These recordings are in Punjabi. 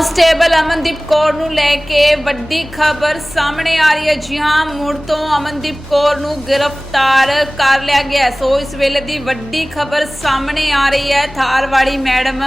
ਕਾਂਸਟੇਬਲ ਅਮਨਦੀਪ ਕੌਰ ਨੂੰ ਲੈ ਕੇ ਵੱਡੀ ਖਬਰ ਸਾਹਮਣੇ ਆ ਰਹੀ ਹੈ। ਜੀ ਹਾਂ, ਮੁੜ ਤੋਂ ਅਮਨਦੀਪ ਕੌਰ ਨੂੰ ਗ੍ਰਿਫਤਾਰ ਕਰ ਲਿਆ ਗਿਆ ਸੋ ਇਸ ਵੇਲੇ ਦੀ ਵੱਡੀ ਖਬਰ ਸਾਹਮਣੇ ਆ ਰਹੀ ਹੈ। ਥਾਰਵਾੜੀ ਮੈਡਮ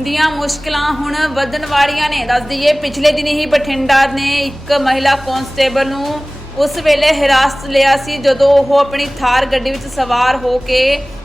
ਦੀਆਂ ਮੁਸ਼ਕਲਾਂ ਹੁਣ ਵਧਣ ਵਾਲੀਆਂ ਨੇ। ਦੱਸ ਦਈਏ, ਪਿਛਲੇ ਦਿਨ ਹੀ ਬਠਿੰਡਾ ਨੇ ਇੱਕ ਮਹਿਲਾ ਕਾਂਸਟੇਬਲ ਨੂੰ ਉਸ ਵੇਲੇ ਹਿਰਾਸਤ ਲਿਆ ਸੀ, ਜਦੋਂ ਉਹ ਆਪਣੀ ਥਾਰ ਗੱਡੀ ਵਿੱਚ ਸਵਾਰ ਹੋ ਕੇ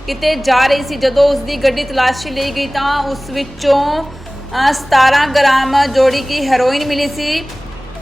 ਕਿਤੇ ਜਾ ਰਹੀ ਸੀ। ਜਦੋਂ ਉਸ ਦੀ ਗੱਡੀ ਤਲਾਸ਼ੀ ਲਈ ਗਈ ਤਾਂ ਉਸ ਵਿੱਚੋਂ 17 ਗ੍ਰਾਮ ਜੋੜੀ ਕੀ ਹੈਰੋਇਨ ਮਿਲੀ ਸੀ।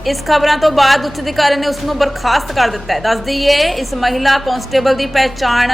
ਇਸ ਖਬਰਾਂ ਤੋਂ ਬਾਅਦ ਉੱਚ ਅਧਿਕਾਰੀ ਨੇ ਉਸ ਨੂੰ ਬਰਖਾਸਤ ਕਰ ਦਿੱਤਾ ਹੈ। ਦੱਸ ਦਈਏ, ਇਸ ਮਹਿਲਾ ਕਾਂਸਟੇਬਲ ਦੀ ਪਹਿਚਾਣ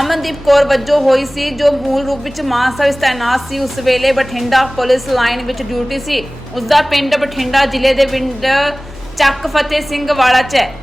ਅਮਨਦੀਪ ਕੌਰ ਵਜੋਂ ਹੋਈ ਸੀ, ਜੋ ਮੂਲ ਰੂਪ ਵਿੱਚ ਮਾਨਸਾ ਵਿੱਚ ਤਾਇਨਾਤ ਸੀ। ਉਸ ਵੇਲੇ ਬਠਿੰਡਾ ਪੁਲਿਸ ਲਾਈਨ ਵਿੱਚ ਡਿਊਟੀ ਸੀ। ਉਸ ਦਾ ਪਿੰਡ ਬਠਿੰਡਾ ਜ਼ਿਲ੍ਹੇ ਦੇ ਪਿੰਡ ਚੱਕ ਫਤਿਹ ਸਿੰਘ ਵਾਲਾ ਚ ਹੈ।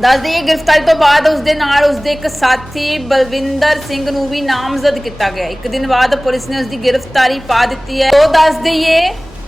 ਦੱਸ ਦਈਏ, ਗ੍ਰਿਫਤਾਰੀ ਤੋਂ ਬਾਅਦ ਉਸ ਦੇ ਨਾਲ ਉਸ ਦੇ ਇੱਕ ਸਾਥੀ ਬਲਵਿੰਦਰ ਸਿੰਘ ਨੂੰ ਵੀ ਨਾਮਜ਼ਦ ਕੀਤਾ ਗਿਆ। ਇੱਕ ਦਿਨ ਬਾਅਦ ਪੁਲਿਸ ਨੇ ਉਸ ਦੀ ਗ੍ਰਿਫਤਾਰੀ ਪਾ ਦਿੱਤੀ ਹੈ। ਉਹ ਦੱਸ ਦਈਏ,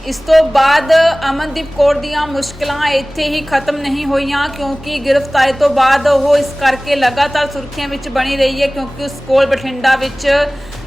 ਇਸ ਤੋਂ ਬਾਅਦ ਅਮਨਦੀਪ ਕੌਰ ਦੀਆਂ ਮੁਸ਼ਕਲਾਂ ਇੱਥੇ ਹੀ ਖਤਮ ਨਹੀਂ ਹੋਈਆਂ ਕਿਉਂਕਿ ਗ੍ਰਿਫਤਾਰੀ ਤੋਂ ਬਾਅਦ ਉਹ ਇਸ ਕਰਕੇ ਲਗਾਤਾਰ ਸੁਰਖੀਆਂ ਵਿੱਚ ਬਣੀ ਰਹੀ ਹੈ ਕਿਉਂਕਿ ਉਸ ਕੋਲ ਬਠਿੰਡਾ ਵਿੱਚ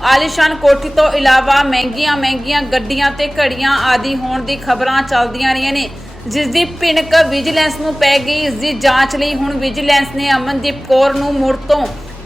ਆਲੀਸ਼ਾਨ ਕੋਠੀ ਤੋਂ ਇਲਾਵਾ ਮਹਿੰਗੀਆਂ ਮਹਿੰਗੀਆਂ ਗੱਡੀਆਂ ਤੇ ਘੜੀਆਂ ਆਦਿ ਹੋਣ ਦੀ ਖਬਰਾਂ ਚੱਲਦੀਆਂ ਰਹੀਆਂ ਨੇ। ਜਿਸ ਦੀ ਭਿਣਕ ਵਿਜੀਲੈਂਸ ਨੂੰ ਪੈ ਗਈ ਇਸ ਦੀ ਜਾਂਚ ਲਈ ਹੁਣ ਵਿਜੀਲੈਂਸ ਨੇ ਅਮਨਦੀਪ ਕੌਰ ਨੂੰ ਮੁੜ ਤੋਂ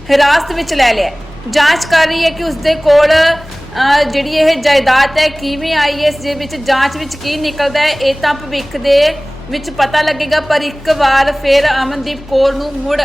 ਹਿਰਾਸਤ ਵਿੱਚ ਲੈ ਲਿਆ ਜਾਂਚ ਕਰ ਰਹੀ ਹੈ ਕਿ ਉਸ ਦੇ ਕੋਲ ਜਿਹੜੀ ਇਹ ਜਾਇਦਾਦ ਹੈ ਕਿਵੇਂ ਆਈ ਹੈ, ਇਸ ਦੇ ਵਿੱਚ ਜਾਂਚ ਵਿੱਚ ਕੀ ਨਿਕਲਦਾ ਹੈ, ਇਹ ਤਾਂ ਭਵਿੱਖ ਦੇ ਵਿੱਚ ਪਤਾ ਲੱਗੇਗਾ, ਪਰ ਇੱਕ ਵਾਰ ਫਿਰ ਅਮਨਦੀਪ ਕੌਰ ਨੂੰ ਮੁੜ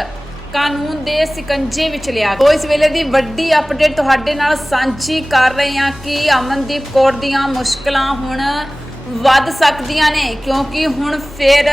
ਕਾਨੂੰਨ ਦੇ ਸਿਕੰਜੇ ਵਿੱਚ ਲਿਆ ਉਹ ਇਸ ਵੇਲੇ ਦੀ ਵੱਡੀ ਅਪਡੇਟ ਤੁਹਾਡੇ ਨਾਲ ਸਾਂਝੀ ਕਰ ਰਹੇ ਹਾਂ ਕਿ ਅਮਨਦੀਪ ਕੌਰ ਦੀਆਂ ਮੁਸ਼ਕਲਾਂ ਹੁਣ ਵੱਧ ਸਕਦੀਆਂ ਨੇ, ਕਿਉਂਕਿ ਹੁਣ ਫਿਰ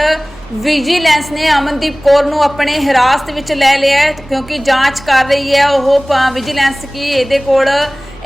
ਵਿਜੀਲੈਂਸ ਨੇ ਅਮਨਦੀਪ ਕੌਰ ਨੂੰ ਆਪਣੇ ਹਿਰਾਸਤ ਵਿੱਚ ਲੈ ਲਿਆ ਹੈ, ਕਿਉਂਕਿ ਜਾਂਚ ਕਰ ਰਹੀ ਹੈ ਉਹ ਵਿਜੀਲੈਂਸ ਕੀ ਇਹਦੇ ਕੋਲ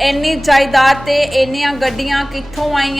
ਇੰਨੀ ਜਾਇਦਾਦ ਤੇ ਇੰਨੀਆਂ ਗੱਡੀਆਂ ਕਿੱਥੋਂ ਆਈਆਂ।